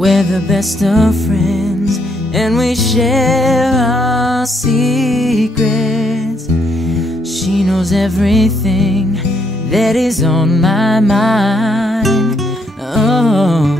We're the best of friends, and we share our secrets. She knows everything that is on my mind. Oh,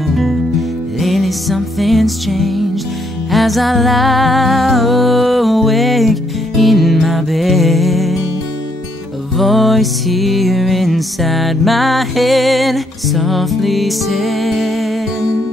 lately something's changed as I lie awake in my bed. A voice here inside my head softly says,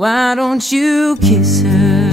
Why don't you kiss her?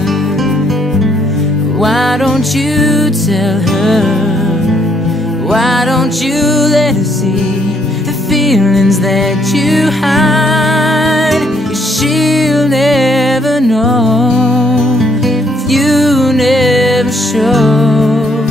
Why don't you tell her? Why don't you let her see the feelings that you hide? she'll never know if you never show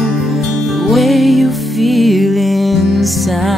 the way you feel inside.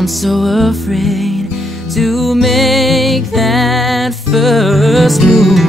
I'm so afraid to make that first move.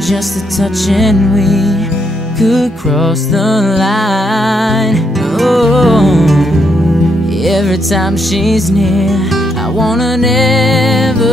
Just a touch and we could cross the line. Oh, every time she's near, I wanna never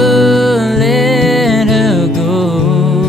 let her go.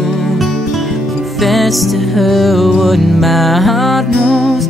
Confess to her what my heart knows.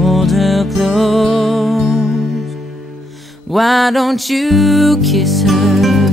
Hold her close. Why don't you kiss her?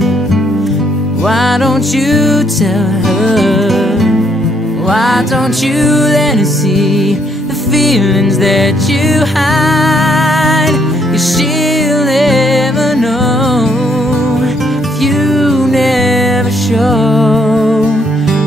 Why don't you tell her? Why don't you let her see the feelings that you hide? Cause she'll never know if you never show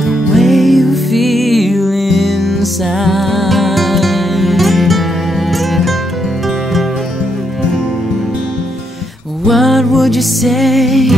the way you feel inside. What would you say?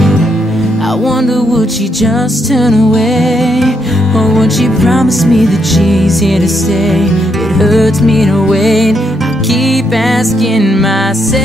I wonder would she just turn away? Or would she promise me that she's here to stay? It hurts me to wait, I keep asking myself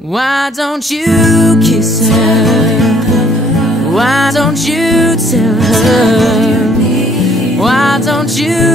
Why don't you kiss her? Why don't you tell her? Why don't you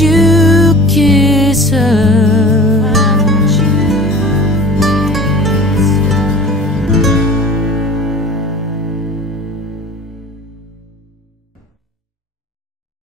you kiss her?